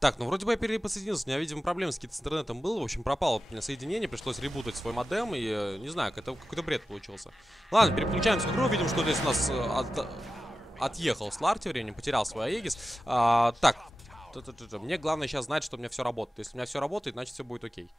Так, ну вроде бы я переподсоединился, у меня, видимо, проблемы с каким-то интернетом было. В общем, пропало у меня соединение, пришлось ребутать свой модем, и, э, не знаю, это какой-то бред получился. Ладно, переключаемся в игру, видим, что здесь у нас э, от, отъехал Слар тем временем, потерял свой Аегис. А, так, мне главное сейчас знать, что у меня все работает. Если у меня все работает, значит все будет окей.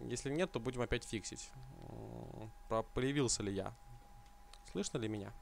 Если нет, то будем опять фиксить. Про появился ли я? Слышно ли меня?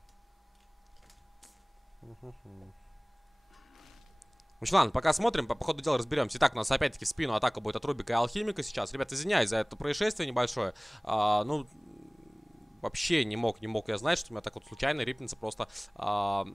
Ну что, ладно, пока смотрим, по, по ходу дела разберемся. Итак, у нас опять-таки в спину атака будет от Рубика и Алхимика сейчас. Ребята, извиняюсь за это происшествие небольшое. А, ну, вообще не мог, не мог я знать, что у меня так вот случайно рипнется просто а,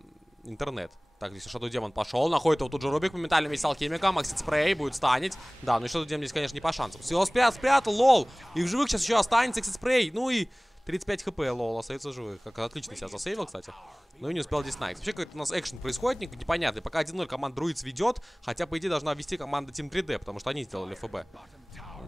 интернет. Так, здесь Shadow Demon пошел, находит его тут же Рубик, моментально вместе с Алхимиком, Максит Спрей будет станить. Да, ну и Shadow Demon здесь, конечно, не по шансам. Все, спрятал, спрятал, lol. И в живых сейчас еще останется Exit Спрей. Ну и 35 HP, lol, остается живых. Как отлично себя засейвил, кстати. Ну и не успел здесь Найкс. Вообще какой-то у нас экшен происходит, непонятный. Пока 1-0 команда Друидс ведет, хотя, по идее, должна вести команда Team 3D, потому что они сделали ФБ.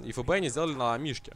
И ФБ они сделали на Мишке.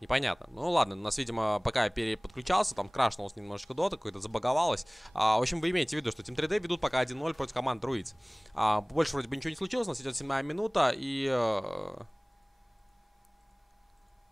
Непонятно. Ну ладно, у нас, видимо, пока я переподключался, там крашнулось немножечко дота, какой-то забаговалось. А, в общем, вы имеете в виду, что Team 3D ведут пока 1-0 против команд Druids. А, больше вроде бы ничего не случилось, у нас идет 7 минута, и... Э,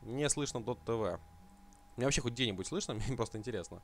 не слышно Dot TV. Меня вообще хоть где-нибудь слышно? Мне просто интересно.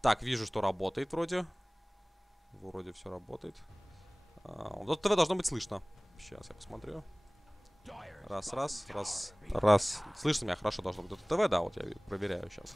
Так, вижу, что работает вроде. Вроде все работает. А, вот ТВ должно быть слышно. Сейчас я посмотрю. Раз, раз, раз, раз. Слышно меня хорошо должно быть. Это ТВ, да, вот я проверяю сейчас.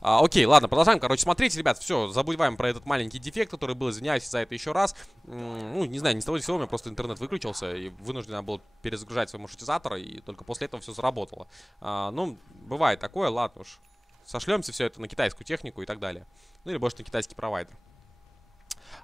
А, окей, ладно, продолжаем. Короче, смотрите, ребят, все, забывааем про этот маленький дефект, который был. Извиняюсь за это еще раз. ну, не знаю, не с того ни у меня просто интернет выключился, и вынужден был перезагружать свой маршрутизатор, и только после этого все заработало. А, ну, бывает такое, ладно уж. Сошлемся все это на китайскую технику и так далее. Ну, или больше на китайский провайдер.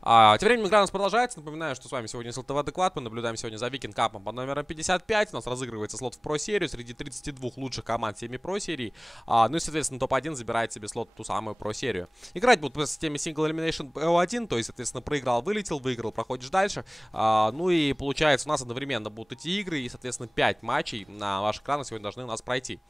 А, тем временем игра у нас продолжается. Напоминаю, что с вами сегодня СЛТВ Адекват. Мы наблюдаем сегодня за Викинг Капом под номером 55. У нас разыгрывается слот в Про-серию среди 32 лучших команд 7 Про-серий. А, ну и, соответственно, топ-1 забирает себе слот ту самую Про-серию. Играть будут по системе Single Elimination L1, то есть, соответственно, проиграл, вылетел, выиграл, проходишь дальше. А, ну и получается, у нас одновременно будут эти игры, и, соответственно, 5 матчей на ваших экранах сегодня должны у нас пройти.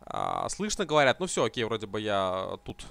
А, слышно, говорят, ну все, окей, вроде бы я тут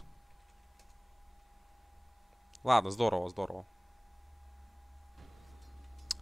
Ладно, здорово, здорово.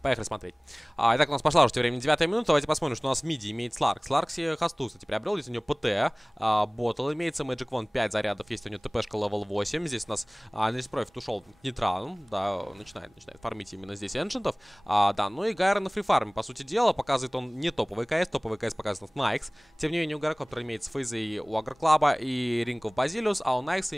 Поехали смотреть. А, итак, у нас пошла уже тем временем 9 минута. Давайте посмотрим, что у нас в миде имеет Сларк. Сларк себе haste у, кстати, приобрел. Здесь у него PT. А, bottle имеется. Magic Wand 5 зарядов. Есть у него TP шка level 8. Здесь у нас а, Prophet ушел к нейтралу. Да, начинает, начинает фармить именно здесь ancient ов. А, да, ну и Гайра на фрифарме, по сути дела. Показывает он не топовый КС. Топовый КС показывает Найкс. Тем не менее, у Гаркоптера имеется фейзы у Агроклаба и Рингов Базилиус. А у Найкса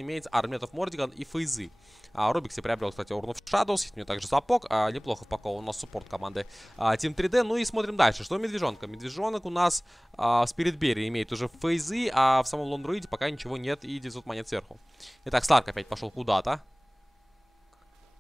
имеется Арметов Мордиган и фейзы. А, Рубик себе приобрел, кстати, Урн of Shadows. У него также сапог. А, неплохо впакован у нас суппорт команды а, Team 3D. Ну и смотрим дальше. Что Медвежонка? Медвежонок у нас а, Spirit Berry имеет уже фейзы, а в самом Лондруиде пока ничего нет и 900 монет сверху. Итак, Сларк опять пошел куда-то.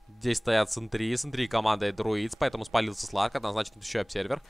Здесь стоят sentry. Sentry команда Druidz, поэтому спалился Сларк. Это значит еще observer.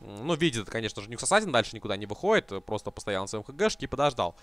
Ну, видит, конечно же, Nyx Assassin дальше никуда не выходит. Просто постоял на своем HG шке и подождал.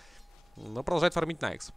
Но продолжает фармить Naix.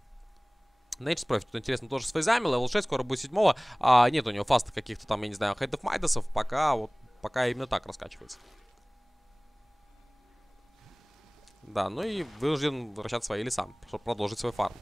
Nature Prophet, тут интересно, тоже с phase ами, level 6, скоро будет 7 а, Нет у него fast а каких-то там, я не знаю, Hand of Midas ов, пока вот, пока именно так раскачивается. Да, ну и вынужден возвращаться в свои леса, чтобы продолжить свой фарм.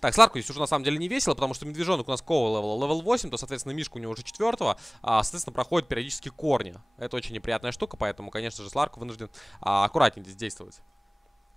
Так, Сларку здесь уже на самом деле не весело, потому что медвежонок у нас кова level, level 8, то, соответственно, Мишка у него уже 4 а, соответственно, проходит периодически корни. Это очень неприятная штука, поэтому, конечно же, Сларку вынужден а, аккуратнее здесь действовать.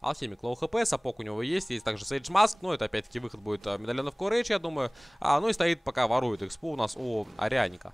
Алхимик low HP, сапог у него есть, есть также Sage Mask, но это опять-таки выход будет а, Medallion of Courage, я думаю. А, ну и стоит пока ворует экспу у нас у Арианика.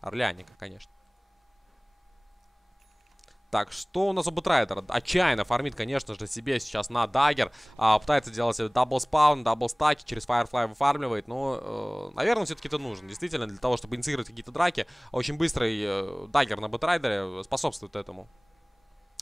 Орляника, конечно. Так, что у нас у Бэтрайдера? Отчаянно фармит, конечно же, себе сейчас на dagger. А, пытается делать double spawn, double stack и, через Firefly выфармливает. Но, э, наверное, все-таки это нужно. Действительно, для того, чтобы инициировать какие-то драки, очень быстрый э, dagger на Бэтрайдере способствует этому.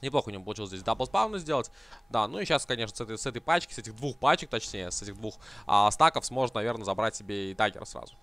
Неплохо у него получилось здесь double spawn ы сделать. Да, ну и сейчас, конечно, с этой, с этой пачки, с этих двух пачек, точнее, с этих двух а, стаков сможет, наверное, забрать себе и dagger сразу.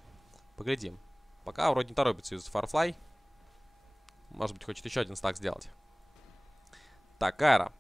Поглядим. Пока вроде не торопится из Firefly. Может быть, хочет еще один стак сделать. Так, Кайра.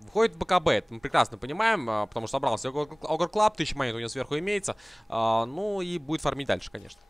Выходит в BKB, это мы прекрасно понимаем, а, потому что собрался Ogre Club, 1000 монет у него сверху имеется. А, ну и будет фармить дальше, конечно.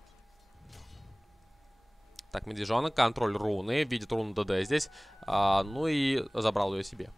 Так, медвежонок, контроль руны. Видит руну ДД здесь. А, ну и забрал ее себе.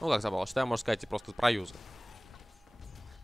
Ну, как забрал? Считаю, можно сказать, просто проюзал.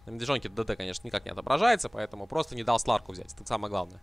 На медвежонке ДД, конечно, никак не отображается, поэтому просто не дал Сларку взять. Это самое главное.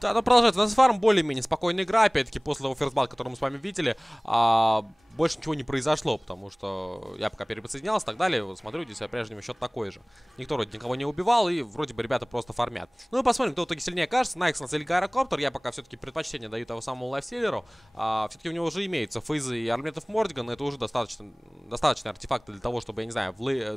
Да, ну продолжается. У нас фарм более-менее спокойная игра. Опять-таки, после того ферстбат, который мы с вами видели, а, больше ничего не произошло, потому что я пока переподсоединялся и так далее. Вот смотрю, здесь по-прежнему счет такой же. Никто вроде никого не убивал, и вроде бы ребята просто фармят. Ну и посмотрим, кто в итоге сильнее кажется. Найкс или Гайрокоптер. Я пока все-таки предпочтение даю того самому лайфселлеру. А, все-таки у него уже имеются фейзы и армлетов Мордиган. Это уже достаточно, достаточно артефакты для того, чтобы, я не знаю, э,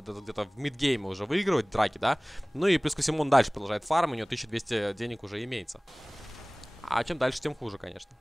где-то в мидгейме уже выигрывать драки, да. Ну и плюс ко всему он дальше продолжает фарм, у него 1200 денег уже имеется. А чем дальше, тем хуже, конечно.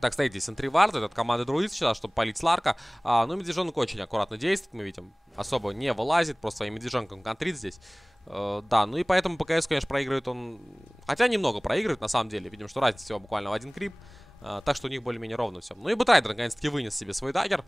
Так, стоит здесь Sentry Ward, этот команда Друид сейчас, чтобы палить Сларка. А, ну, медвежонок очень аккуратно действует, мы видим. Особо не вылазит, просто своим медвежонком контрит здесь. Uh, да, ну и поэтому ПКС, конечно, проигрывает он... Хотя немного проигрывает, на самом деле. Видим, что разница всего буквально в один крип. Uh, так что у них более-менее ровно все. Ну и Бэтрайдер, наконец-таки, вынес себе свой dagger.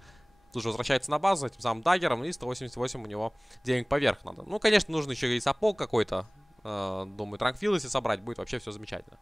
Тут же возвращается на базу этим самым dagger ом. И 188 у него денег поверх надо. Ну, конечно, нужно еще и сапог какой-то. Uh, думаю, транквил, если собрать, будет вообще все замечательно.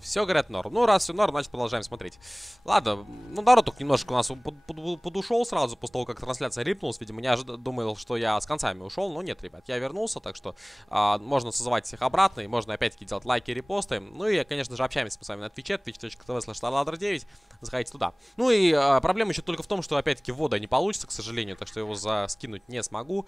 Все, говорят, норм. Ну, раз все норм, значит продолжаем смотреть. Ладно, ну, народ только немножко у нас под, под, подушел сразу после того, как трансляция рипнулась. Видимо, ожидал, думал, что я с концами ушел. Но нет, ребят, я вернулся, так что а, можно созывать всех обратно. И можно опять-таки делать лайки репосты. Ну и, конечно же, общаемся мы с вами на твиче, twitch.tv slash 9 Заходите туда. Ну и а, проблема еще только в том, что, опять-таки, ввода не получится, к сожалению. Так что его заскинуть не смогу.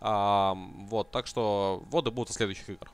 А, вот, так что вводы будут в следующих играх.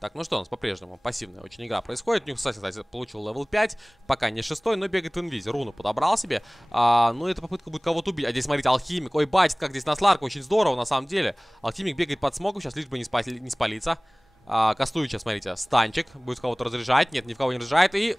Так, ну что, у нас по-прежнему пассивная очень игра происходит. Нюх, кстати, получил левел 5. Пока не шестой, но бегает в инвизе. Руну подобрал себе. А, ну, эта попытка будет кого-то убить. А здесь, смотрите, алхимик. Ой, батит, как здесь на сларку. Очень здорово, на самом деле. Алхимик бегает под смогом. Сейчас лишь бы не, спали, не спалиться. А, кастует сейчас, смотрите, станчик. Будет кого-то разряжать. Нет, ни в кого не разряжает. И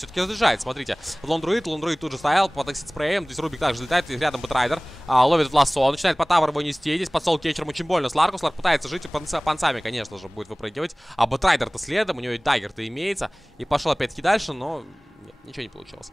все-таки разряжает, смотрите. Lone Druid, Lone Druid тут же стоял, под Acid Spray ем. Здесь Рубик также взлетает, и рядом Бэтрайдер. А, ловит в лассо, начинает под тавер его нести. Здесь под Soul Catcher ом очень больно. Сларку, Сларк пытается жить, и Pounce а, Pounce ами, конечно же, будет выпрыгивать. А Бэтрайдер-то следом, у него и dagger -то имеется. И пошел опять-таки дальше, но нет, ничего не получилось.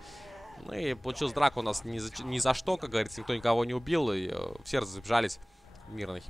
Ну и получилась драка у нас ни за, ни за что, как говорится, никто никого не убил, и э, все разбежались мирной,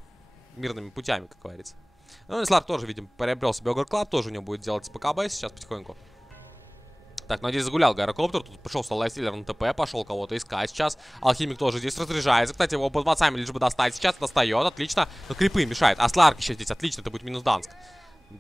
мирными путями, как говорится. Ну и Сларк тоже, видим, приобрел себе Ogre Club, тоже у него будет делать BKB сейчас потихоньку. Так, надеюсь, загулял Гайрокоптер. Тут пришел Лайфстиллер на ТП, пошел кого-то искать сейчас. Алхимик тоже здесь разряжается. Кстати, его под мацами лишь бы достать. Сейчас достает, отлично. Но крипы мешает. А Сларк еще здесь, отлично, это будет минус Данск.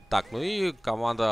Так, ну и команда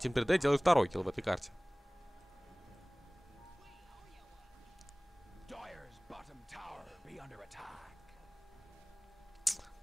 Team 3D делает второй kill в этой карте.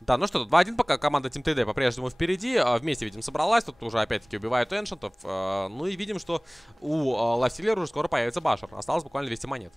Да, ну что, тут 2-1 пока команда Team 3D по-прежнему впереди. А, вместе, видим, собралась. Тут уже опять-таки убивают эншентов. А, ну и видим, что у Лайфстиллера уже скоро появится basher. Осталось буквально 200 монет.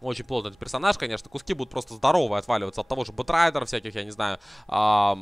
Очень плотный персонаж, конечно. Куски будут просто здоровые отваливаться от того же Бэтрайдера всяких, я не знаю, а,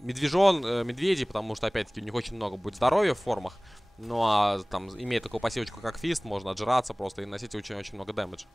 медвежон, э, медведей, потому что, опять-таки, у них очень много будет здоровья в формах. Ну а там, имея такую пассивочку, как Feast, можно отжираться просто и носить очень-очень много damage а.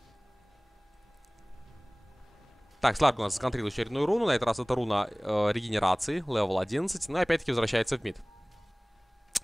Так, Сларк у нас сконтрил очередную руну. На этот раз это руна э, регенерации, level 11. Ну и опять-таки возвращается в мид.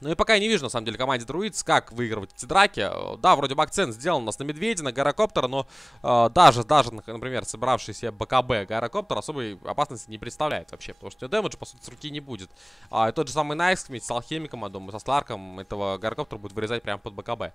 Ну и пока я не вижу, на самом деле, команде Druidz, как выигрывать эти драки. Да, вроде бы акцент сделан у нас на Медведе, на Гайрокоптера, но э, даже, даже, например, собравший себе BKB Гайрокоптер особой опасности не представляет вообще, потому что damage а, по сути, с руки не будет. А, и тот же самый Найкс вместе с Алхимиком, я думаю, со Сларком этого Гайрокоптера будет вырезать прямо под BKB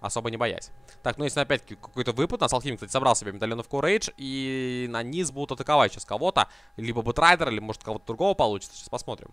особо не боясь. Так, ну если опять-таки какой-то выпад, нас Алхимик, кстати, собрал себе Medallion of Courage, и на низ будут атаковать сейчас кого-то, либо Бэтрайдер, или может кого-то другого получится, сейчас посмотрим.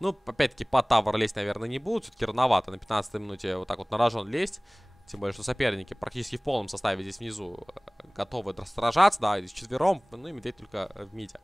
Ну, опять-таки, по тавр лезть, наверное, не будут, все-таки рановато на 15 минуте вот так вот на рожон лезть. Тем более, что соперники практически в полном составе здесь внизу э, готовы сражаться, да, здесь четвером, ну и медведь только в миде.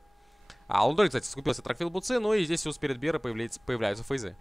А Lone Druid, кстати, скупился Tranquil Boots ы, ну и здесь у Spirit Bear а появляются, появляются phase ы.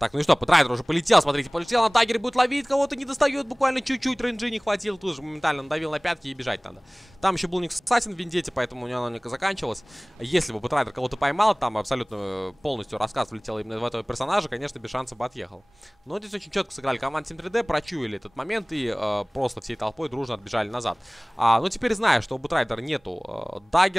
Так, ну и что, Бэтрайдер уже полетел, смотрите, полетел на dagger е, будет ловить кого-то, не достает, буквально чуть-чуть, range и не хватило, тут же моментально надавил на пятки и бежать надо. Там еще был Никс Ассасин в Vendett е, поэтому у него она заканчивалась. Если бы Бэтрайдер кого-то поймал, там абсолютно э, полностью раскаст влетел именно в этого персонажа, конечно, без шансов бы отъехал. Но здесь очень четко сыграли команда Team 3D, прочуяли этот момент и э, просто всей толпой дружно отбежали назад. А, ну теперь знаю, что у Бэтрайдера нету э, dagger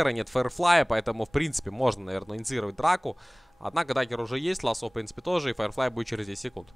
а, нет Firefly я, поэтому, в принципе, можно, наверное, инициировать драку. Однако dagger уже есть, лассо, в принципе, тоже, и Firefly будет через 10 секунд.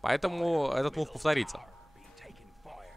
Поэтому этот move повторится.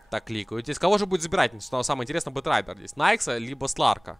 Так, кликаю. Здесь кого же будет забирать? Что самое интересное, Бэтрайдер здесь. Найкса, либо Сларка.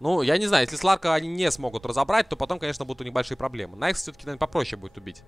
Ну, я не знаю, если Сларка они не смогут разобрать, то потом, конечно, будут небольшие проблемы. Найкс все-таки, наверное, попроще будет убить.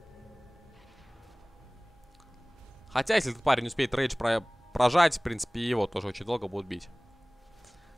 Хотя, если этот парень успеет рейдж про прожать, в принципе, его тоже очень долго будут бить.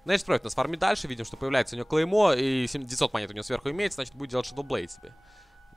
Значит, проект нас фармит дальше. Видим, что появляется у него клеймо. И 900 монет у него сверху имеется. Значит, будет делать Shadow Blade себе.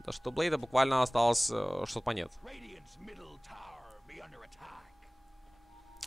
До Shadow Blade буквально осталось э, 600 монет.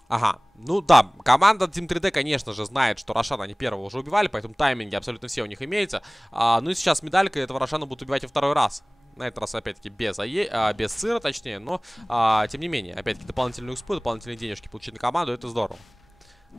Ага, ну да, команда Team 3D, конечно же, знает, что Рошана они первого уже убивали, поэтому тайминги абсолютно все у них имеются. А, ну и сейчас медалька этого Рошана будут убивать и второй раз. На этот раз, опять-таки, без, АЕ, а, без сыра, точнее, но, а, тем не менее, опять-таки, дополнительную экспу, дополнительные денежки получить на команду, это здорово.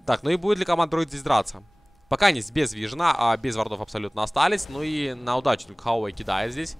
Так, ну и будет ли команда Дроид здесь драться? Пока они без вижена, а без вардов абсолютно остались. Ну и на удачу только Хауэй кидает здесь.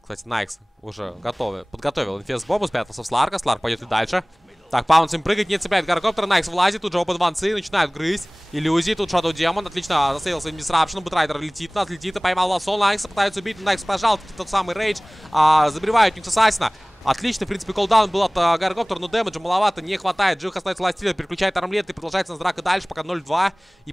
Кстати, Найкс уже готовы. Подготовил инфест бомбу, спрятался в Сларка. Сларк пойдет и дальше. Так, Паунс им прыгать, не цепляет гаркоптер. Найкс влазит, тут же опыт ванцы, начинают грызть. Иллюзии, тут Shadow Демон, отлично засеялся Disruption. Бэтрайдер летит, нас летит поймал лосо. Найкса пытаются убить, Найкс пожал, тот самый рейдж. А, забревают Никс Ассасина. Отлично, в принципе, колдаун был от uh, Гаргоптера, но дэмэджа маловато, не хватает. Джих остается ластилер, переключает армлет и продолжается нас драка дальше, пока 0-2. И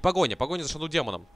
погоня, погоня за Шаду Демоном.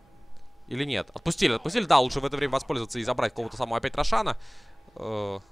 Или нет? Отпустили, отпустили, да, лучше в это время воспользоваться и забрать кого-то самого опять Рошана. Uh...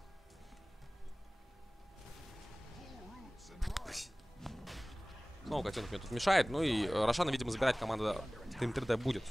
Снова котенок мне тут мешает. Ну и Рошана, видимо, забирать команда Team 3D будет.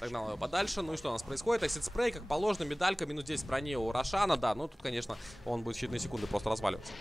Догнал его подальше. Ну и что у нас происходит? Аксид спрей, как положено, медалька, минус 10 брони у Рошана, да. Ну тут, конечно, он будет считанные секунды просто разваливаться.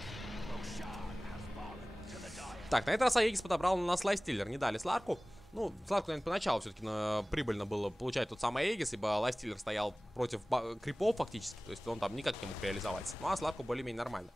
Так, на этот раз Аегис подобрал на слайстиллер. Не дали Сларку. Ну, Сларку, наверное, поначалу все-таки э, прибыльно было получать тот самый Аегис, ибо Лайстиллер стоял против крипов фактически. То есть он там никак не мог реализовать. Ну, а Сларку более-менее нормально.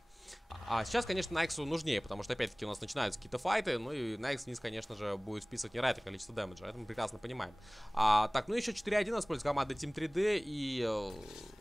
А сейчас, конечно, Найксу нужнее, потому что, опять-таки, у нас начинаются какие-то файты, ну и Найкс вниз, конечно же, будет вписывать невероятное количество дэмэджа, это мы прекрасно понимаем. А, так, ну еще 4-1 у нас пользуется команда Team 3D и э,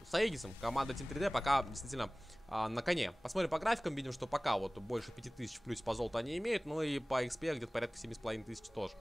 с Аегисом команда Team 3D пока действительно а, на коне. Посмотрим по графикам, видим, что пока вот больше 5000 плюс по золоту они имеют, ну и по XP где-то порядка 7500 тоже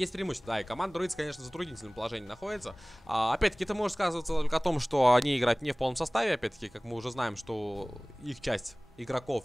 есть преимущество. Да, и команда Друидс, конечно, в затруднительном положении находится. А, опять-таки, это может сказываться только о том, что они играют не в полном составе. Опять-таки, как мы уже знаем, что их часть игроков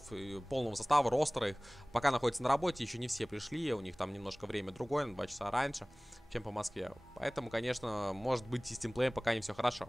полного состава, ростера их, пока находится на работе, еще не все пришли, у них там немножко время другое, на 2 часа раньше, чем по Москве. Поэтому, конечно, может быть и с тимплеем пока не все хорошо.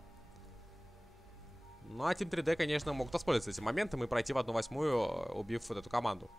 Ну, а Team 3D, конечно, могут воспользоваться этим моментом и пройти в 1-8, убив вот эту команду.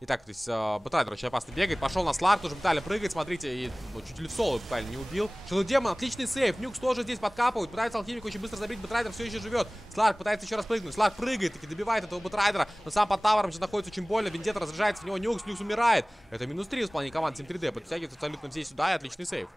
Итак, то есть, э, Бэтрайдер очень опасно бегает. Пошел на Сларк, тоже Бетали прыгает, смотрите, и ну, чуть ли в соло Бетали не убил. Шилу Демон, отличный сейф. Нюкс тоже здесь подкапывает. Пытается Алхимик очень быстро забить, Бэтрайдер все еще живет. Сларк пытается еще раз прыгнуть. Сларк прыгает, таки добивает этого Бэтрайдера. Но сам под тавером сейчас находится очень больно. Вендета разряжается в него, Нюкс, Нюкс умирает. Это минус 3 в исполнении команды Team 3D. Подтягивает абсолютно все сюда, и отличный сейф.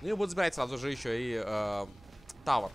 Ну и будут забирать сразу же еще и э, Тавер.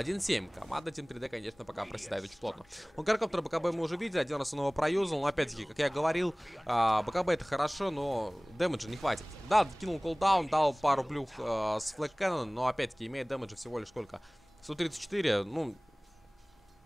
1-7. Команда Team 3D, конечно, пока проседает очень плотно. Ну, Гаркоптер БКБ мы уже видели, один раз он его проюзал, но опять-таки, как я говорил, а, БКБ это хорошо, но дэмэджа не хватит. Да, кинул колдаун, дал пару плюх а, с флэк но опять-таки имеет дэмэджа всего лишь сколько? 134, ну,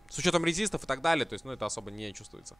с учетом резистов и так далее, то есть, ну, это особо не чувствуется.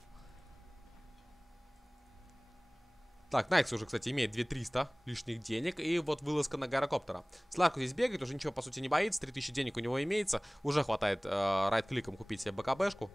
Так, Найкс уже, кстати, имеет 2300 лишних денег. И вот вылазка на Гарокоптера. Сларку здесь бегает, уже ничего, по сути, не боится. 3000 денег у него имеется. Уже хватает э, райт-кликом купить себе БКБшку.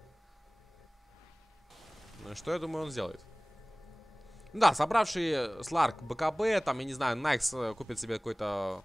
Ну и что, я думаю, он сделает? Да, собравший Сларк БКБ, там, я не знаю, Найкс э, купит себе какой-то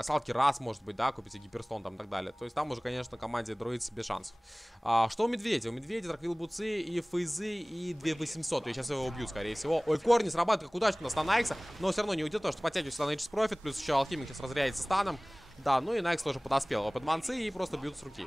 Асалки раз, может быть, да, купите гиперстон там и так далее. То есть там уже, конечно, команде Друидс без шансов. А, что у Медведя? У Медведя Драквил Буцы и Фейзы и 2800. Я сейчас его убью, скорее всего. Ой, Корни срабатывает как удачно на стан Айкса, но все равно не уйдет, потому что подтягивается на Profit, плюс еще Алхимик сейчас разряется станом. Да, ну и Найкс тоже подоспел. Опыт манцы и просто бьют с руки.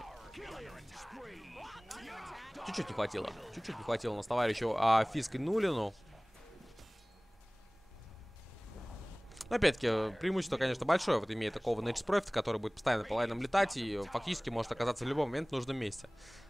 Чуть-чуть не хватило. Чуть-чуть не хватило нас товарищу а, Фиск и Нулину. Но опять-таки, преимущество, конечно, большое. Вот имеет такого Nature Profit, который будет постоянно по лайнам летать и фактически может оказаться в любой момент в нужном месте.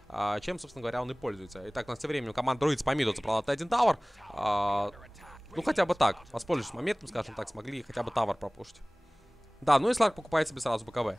А, чем, собственно говоря, он и пользуется. Итак, на все время команда Druids по миду забрала один тавер. А, ну, хотя бы так. Воспользуясь моментом, скажем так, смогли хотя бы тавер пропушить. Да, ну и Сларк покупает себе сразу БКВ.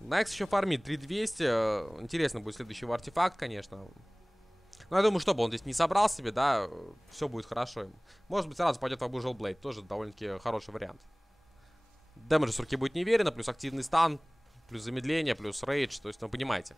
Найкс еще фармит 3200. Интересно будет следующий артефакт, конечно. Ну, я думаю, чтобы он здесь не собрал себе, да, все будет хорошо. Может быть, сразу пойдет в Абужел Блейд. Тоже довольно-таки хороший вариант. Дэмэдж с руки будет неверенно, плюс активный стан, плюс замедление, плюс рейдж, то есть, ну, понимаете.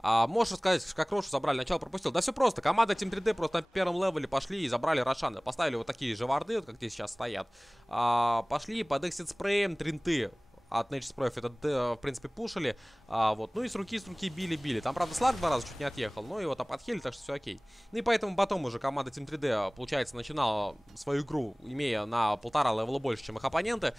А, можешь рассказать, как Рошу забрали? Начало пропустил. Да все просто. Команда Team 3D просто на первом левеле пошли и забрали Рошана. Поставили вот такие же варды, вот как здесь сейчас стоят. А, пошли под Acid Spray ем тренты от Nature's Prophet а, в принципе, пушили. А, вот. Ну и с руки, с руки били-били. Там, правда, Сларк два раза чуть не отъехал, но его там подхили, так что все окей. Ну и поэтому потом уже команда Team 3D, получается, начинала свою игру, имея на полтора левела больше, чем их оппоненты.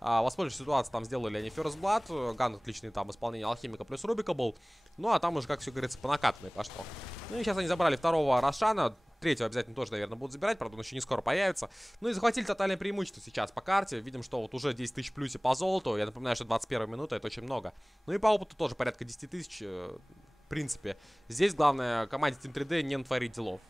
А, воспользовавшись ситуацией, там сделали они First Blood, ганг отличный там исполнение Алхимика плюс Рубика был. Ну а там уже, как все говорится, по накатанной пошло. Ну и сейчас они забрали второго Рошана, Третьего обязательно тоже, наверное, будут забирать. Правда, он еще не скоро появится. Ну и захватили тотальное преимущество сейчас по карте. Видим, что вот уже 10 тысяч плюсе по золоту. Я напоминаю, что 21 минута это очень много. Ну и по опыту тоже порядка 10 тысяч. Э, в принципе. Здесь главное команде Team 3D не натворить делов.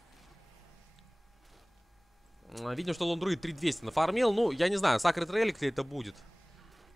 Видим, что Лондруид 3200 нафармил. Ну, я не знаю, Сакрет Релик ли это будет.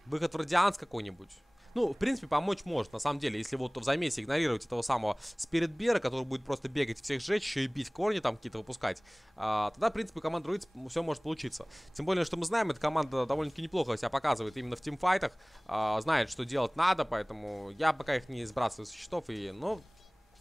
Выход в Радианс какой-нибудь. Ну, в принципе, помочь может, на самом деле. Если вот в замесе игнорировать этого самого Спиритбера, который будет просто бегать, всех сжечь, еще и бить корни там какие-то выпускать, а, тогда, в принципе, команда Druids все может получиться. Тем более, что мы знаем, эта команда довольно-таки неплохо себя показывает именно в тимфайтах. А, знает, что делать надо, поэтому я пока их не сбрасываю со счетов. И, ну,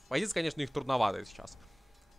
позиция, конечно, их трудноватая сейчас.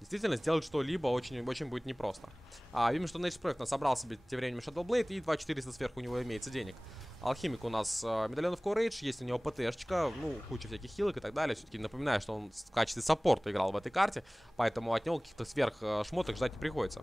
Действительно, сделать что-либо очень, очень будет непросто. А, видим, что Nature's Prophet собрал себе тем временем Shadow Blade и 2400 сверху у него имеется денег. Алхимик у нас э, Medallion of Courage есть у него ПТшечка, ну, куча всяких хилок и так далее. Все-таки напоминаю, что он в качестве саппорта играл в этой карте, поэтому от него каких-то сверх э, шмоток ждать не приходится.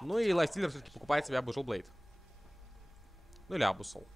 Ну и Lifestealer все-таки покупает себе Abyssal Blade. Ну или Abyssal.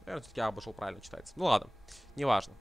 Наверное, все-таки Abyssal правильно читается. Ну ладно, неважно.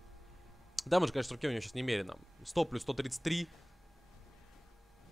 Damage, конечно, руки у него сейчас немерено. 100 плюс 133.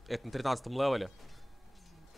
Это на 13 левеле.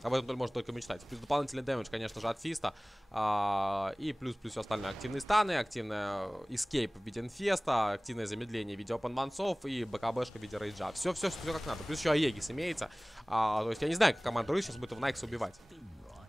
Об этом можно только мечтать. Плюс дополнительный damage, конечно же, от Feast а. А, и плюс-плюс все остальное. Активные станы, активная escape в виде Infest а, активное замедление в виде Open Wounds ов и БКБшка в виде рейджа. Все, все, все как надо. Плюс еще Aegis имеется. А, то есть я не знаю, как команда Рой сейчас будет Найкса убивать.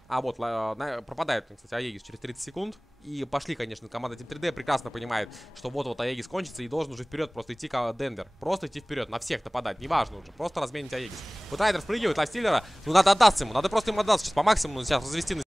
А вот, пропадает, кстати, Aegis через 30 секунд. И пошли, конечно, команда Team 3D прекрасно понимает, что вот-вот Аегис кончится и должен уже вперед просто идти к Денвер. Просто идти вперед, на всех нападать, неважно уже, просто разменить Аегис. Вот Райдер спрыгивает, Лайфстиллера, ну надо отдаться ему, надо просто ему отдаться сейчас по максимуму, сейчас развести на